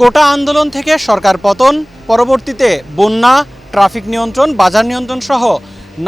কোটা আন্দোলন থেকে সরকার পতন, পরবর্তীতে বন্যা, ট্রাফিক নিয়ন্ত্রণ, বাজার নিয়ন্ত্রণ সহ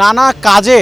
নানা কাজে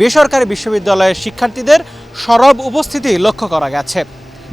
বেসরকারি বিশ্ববিদ্যালয়ের শিক্ষার্থীদের সরব উপস্থিতি লক্ষ্য করা গেছে।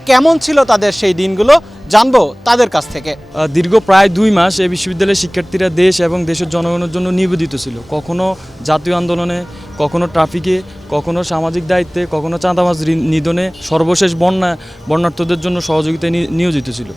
কেমন ছিল তাদের সেই দিনগুলো? জানব তাদের কাছ থেকে। দীর্ঘ প্রায় দুই মাস এই বিশ্ববিদ্যালয়ের শিক্ষার্থীরা দেশ এবং দেশের জনগণের জন্য নিবেদিত ছিল। কখনো জাতীয় আন্দোলনে, কখনো ট্রাফিকে, কখনো সামাজিক দায়িত্বে, কখনো চাঁদাবাজ নিধনে সর্বশেষ বন্যা বন্যার্থদের জন্য সহযোগিতায় নিয়োজিত ছিল।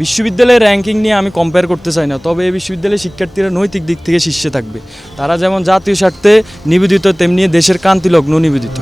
বিশ্ববিদ্যালয়ের র্যাঙ্কিং নিয়ে আমি কম্পেয়ার করতে চাই না, তবে এই বিশ্ববিদ্যালয়ের শিক্ষার্থীরা নৈতিক দিক থেকে শীর্ষে থাকবে। তারা যেমন জাতীয় স্বার্থে নিবেদিত, তেমনি দেশের কান্তিলগ্ন নিবেদিত।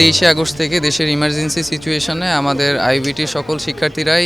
তেইশে আগস্ট থেকে দেশের ইমার্জেন্সি সিচুয়েশনে আমাদের আইবিটির সকল শিক্ষার্থীরাই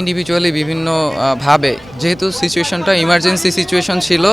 ইন্ডিভিজুয়ালি বিভিন্নভাবে ভাবে, যেহেতু সিচুয়েশনটা ইমার্জেন্সি সিচুয়েশন ছিল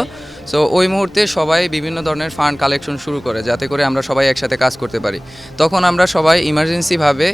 সো ওই মুহূর্তে সবাই বিভিন্ন ধরনের ফান্ড কালেকশন শুরু করে, যাতে করে আমরা সবাই একসাথে কাজ করতে পারি। তখন আমরা সবাই ইমার্জেন্সিভাবে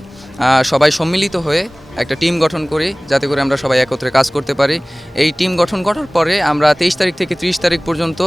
সবাই সম্মিলিত হয়ে একটা টিম গঠন করি, যাতে করে আমরা সবাই একত্রে কাজ করতে পারি। এই টিম গঠন করার পরে আমরা তেইশ তারিখ থেকে ত্রিশ তারিখ পর্যন্ত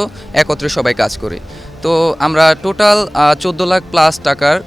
একত্রে সবাই কাজ করি। তো আমরা টোটাল চোদ্দ লাখ প্লাস টাকার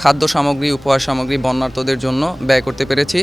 খাদ্য সামগ্রী, উপহার সামগ্রী বন্যার্থদের জন্য ব্যয় করতে পেরেছি।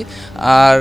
আর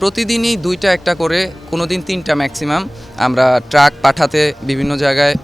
প্রতিদিনই দুইটা একটা করে কোনো দিন তিনটা ম্যাক্সিমাম আমরা ট্রাক পাঠাতে, বিভিন্ন জায়গায়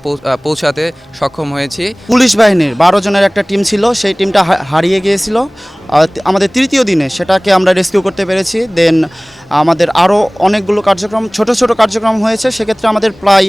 পৌঁছাতে সক্ষম হয়েছি। পুলিশ বাহিনীর বারো জনের একটা টিম ছিল, সেই টিমটা হারিয়ে গিয়েছিল। আমাদের তৃতীয় দিনে সেটাকে আমরা রেস্কিউ করতে পেরেছি। দেন আমাদের আরও অনেকগুলো কার্যক্রম, ছোট ছোট কার্যক্রম হয়েছে। সেক্ষেত্রে আমাদের প্রায়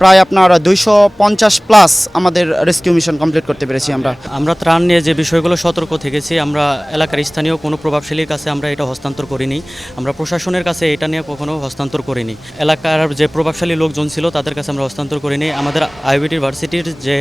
প্রায় আপনার দুইশো পঞ্চাশ প্লাস আমাদের রেস্কিউ মিশন কমপ্লিট করতে পেরেছি আমরা। আমরা ত্রাণ নিয়ে যে বিষয়গুলো সতর্ক থেকেছি, আমরা এলাকার স্থানীয় কোনো প্রভাবশালীর কাছে আমরা এটা হস্তান্তর করিনি। আমরা প্রশাসনের কাছে এটা নিয়ে কখনো হস্তান্তর করিনি। এলাকার যে প্রভাবশালী লোকজন ছিল, তাদের কাছে আমরা হস্তান্তর করিনি। আমাদের আইবিটি ভার্সিটির যে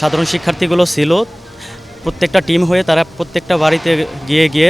সাধারণ শিক্ষার্থীগুলো ছিল, প্রত্যেকটা টিম হয়ে তারা প্রত্যেকটা বাড়িতে গিয়ে গিয়ে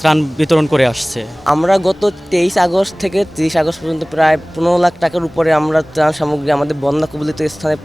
ত্রাণ বিতরণ করে আসছে। আমরা গত তেইশ আগস্ট থেকে তিরিশ আগস্ট পর্যন্ত প্রায় পনেরো লাখ টাকার উপরে আমরা ত্রাণ সামগ্রী আমাদের বন্যা কবলিত স্থানে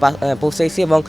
পৌঁছাইছি এবং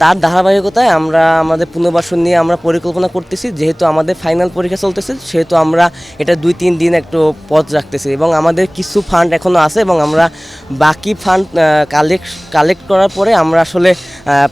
তার ধারাবাহিকতায় আমরা আমাদের পুনর্বাসন নিয়ে আমরা পরিকল্পনা করতেছি, যেহেতু আমাদের ফাইনাল পরীক্ষা চলতেছে, সেহেতু আমরা এটা দুই তিন দিন একটু পথ রাখতেছি এবং আমাদের কিছু ফান্ড এখনও আছে এবং আমরা বাকি ফান্ড কালেক্ট কালেক্ট করার পরে আমরা আসলে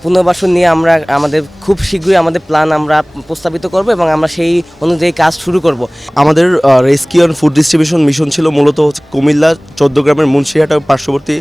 পুনর্বাসন নিয়ে আমরা আমাদের খুব শীঘ্রই আমাদের প্ল্যান আমরা প্রস্তাবিত করব এবং আমরা সেই অনুযায়ী কাজ শুরু করব। আমাদের rescue and food distribution mission ছিল মূলত হচ্ছে কুমিল্লা চোদ্দ গ্রামের মুন্সিহাটা পার্শ্ববর্তী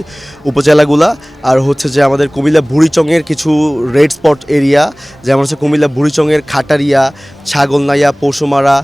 উপজেলাগুলা, আর হচ্ছে যে আমাদের কুমিল্লা বুড়িচংয়ের কিছু রেড স্পট এরিয়া যেমন হচ্ছে কুমিল্লা বুড়িচংয়ের খাটারিয়া, ছাগলনাইয়া, পশুমারা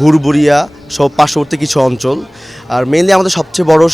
বুড়বুড়িয়া, সব পার্শ্ববর্তী কিছু অঞ্চল। আর মেনলি আমাদের সবচেয়ে বড়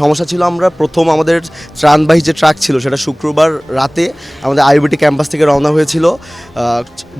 সমস্যা ছিল আমরা প্রথম আমাদের ত্রাণবাহী যে ট্রাক ছিল সেটা শুক্রবার রাতে আমাদের আইবিটি ক্যাম্পাস থেকে রওনা হয়েছিল।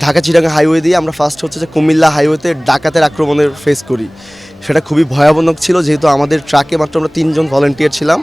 ঢাকা চিটাঙ্গা হাইওয়ে দিয়ে আমরা ফার্স্ট হচ্ছে যে কুমিল্লা হাইওয়েতে ডাকাতের আক্রমণের ফেস করি। সেটা খুবই ভয়াবনক ছিল, যেহেতু আমাদের ট্রাকে মাত্র আমরা তিনজন ভলেন্টিয়ার ছিলাম।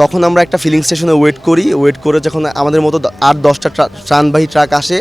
তখন আমরা একটা ফিলিং স্টেশনে ওয়েট করি। ওয়েট করে যখন আমাদের মতো আট, দশটা ট্রানবাহী ট্রাক আসে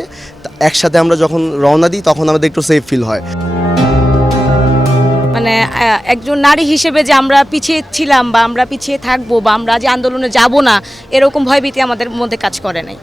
একসাথে আমরা যখন রওনা দিই, তখন আমাদের একটু সেফ ফিল হয়। মানে একজন নারী হিসেবে যে আমরা পিছিয়ে ছিলাম বা আমরা পিছিয়ে থাকব বা আমরা যে আন্দোলনে যাব না, এরকম ভয়ভীতি আমাদের মধ্যে কাজ করে নাই।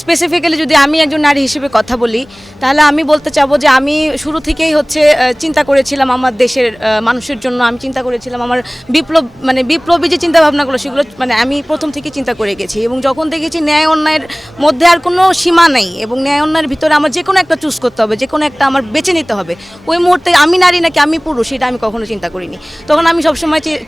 স্পেসিফিক্যালি যদি আমি একজন নারী হিসেবে কথা বলি, তাহলে আমি বলতে চাবো যে আমি শুরু থেকেই হচ্ছে চিন্তা করেছিলাম আমার দেশের মানুষের জন্য। আমি চিন্তা করেছিলাম আমার বিপ্লব মানে বিপ্লবী যে চিন্তা ভাবনাগুলো সেগুলো মানে আমি প্রথম থেকে চিন্তা করে গেছি। এবং যখন দেখেছি ন্যায় অন্যায়ের মধ্যে আর কোনো সীমা নেই, এবং ন্যায় অন্যায়ের ভিতরে আমার যে কোনো একটা চুজ করতে হবে যে কোনো একটা আমার বেছে নিতে হবে, ওই মুহূর্তে আমি নারী নাকি আমি পুরুষ এটা আমি কখনো চিন্তা করিনি। তখন আমি সবসময়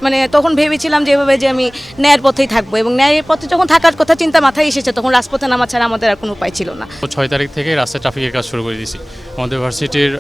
মানে তখন ভেবেছিলাম যে এভাবে যে আমি ন্যায়ের পথেই থাকব, এবং ন্যায়ের পথে যখন থাকার কথা চিন্তা মাথায় এসেছে, তখন রাজপথে নামা ছাড়া আমাদের আর কোনো উপায় ছিল না। ছয় তারিখ থেকে রাস্তায় ট্রাফিকের কাজ শুরু করে দিয়েছি। আমাদের ভার্সিটির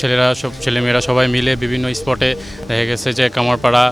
ছেলেরা সব ছেলেমেয়েরা সবাই মিলে বিভিন্ন স্পটে দেখা গেছে যে কামারপাড়া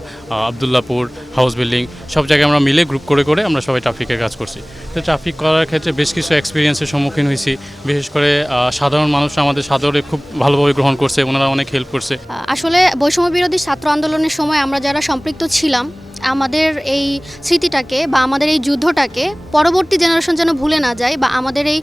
আবদুল্লাপুর হাউস বিল্ডিং সব জায়গায় আমরা মিলে গ্রুপ করে করে আমরা সবাই ট্রাফিকের কাজ করছি। তো ট্রাফিক করার ক্ষেত্রে বেশ কিছু এক্সপিরিয়েন্সের সম্মুখীন হয়েছি। বিশেষ করে সাধারণ মানুষ আমাদের সাদরে খুব ভালোভাবে গ্রহণ করছে ওনারা অনেক হেল্প করছে। আসলে বৈষম্য বিরোধী ছাত্র আন্দোলনের সময় আমরা যারা সম্পৃক্ত ছিলাম আমাদের এই স্মৃতিটাকে বা আমাদের এই যুদ্ধটাকে পরবর্তী জেনারেশন যেন ভুলে না যায় বা আমাদের এই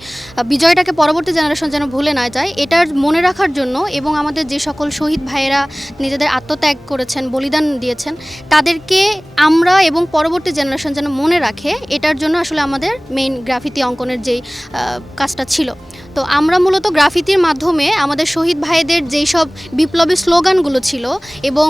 বিজয়টাকে পরবর্তী জেনারেশন যেন ভুলে না যায়, এটার মনে রাখার জন্য এবং আমাদের যে সকল শহীদ ভাইয়েরা নিজেদের আত্মত্যাগ করেছেন, বলিদান দিয়েছেন, তাদেরকে আমরা এবং পরবর্তী জেনারেশন যেন মনে রাখে, এটার জন্য আসলে আমাদের মেইন গ্রাফিতি অঙ্কনের যেই কাজটা ছিল। তো আমরা মূলত গ্রাফিতির মাধ্যমে আমাদের শহীদ ভাইদের যেই সব বিপ্লবী স্লোগানগুলো ছিল এবং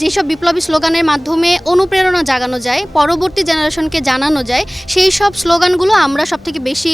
যেসব বিপ্লবী স্লোগানের মাধ্যমে অনুপ্রেরণা জাগানো যায়, পরবর্তী জেনারেশনকে জানানো যায়, সেই সব স্লোগানগুলো আমরা সব থেকে বেশি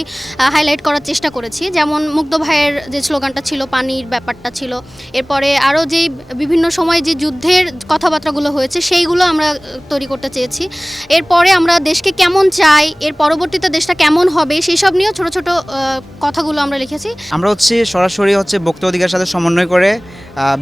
হাইলাইট করার চেষ্টা করেছি। যেমন মুগ্ধ ভাইয়ের যে স্লোগানটা ছিল, পানির ব্যাপারটা ছিল, এরপরে আরও যেই বিভিন্ন সময় যে যুদ্ধের কথাবার্তাগুলো হয়েছে, সেইগুলো আমরা তৈরি করতে চেয়েছি। এরপরে আমরা দেশকে কেমন চাই, এর পরবর্তীতে দেশটা কেমন হবে সেই সব নিয়েও ছোট ছোট কথাগুলো আমরা লিখেছি। আমরা হচ্ছে সরাসরি হচ্ছে বক্তব্য অধিকার সাথে সমন্বয় করে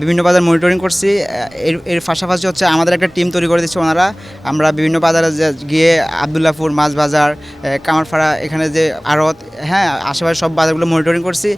বিভিন্ন বাজার মনিটরিং করছি এর এর পাশাপাশি হচ্ছে আমাদের একটা টিম তৈরি করে দিচ্ছে ওনারা। আমরা বিভিন্ন বাজারে গিয়ে আবদুল্লাপুর মাছ বাজার কামারপাড়া, এখানে যে আড়ত হ্যাঁ আশেপাশে সব বাজারগুলো মনিটরিং করছি।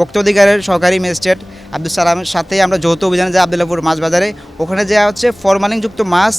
বক্তব্য অধিকারের সহকারী ম্যাজিস্ট্রেট আব্দুল সালামের সাথে আমরা যৌথ অভিযানে যে আবদুল্লাপুর মাছ বাজারে ওখানে যে হচ্ছে ফরমালিনযুক্ত মাছ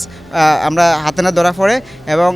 আমরা হাতে না ধরা পড়ে এবং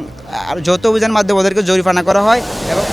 যৌথ অভিযান মাধ্যমে ওদেরকে জরিফানা করা হয় এবং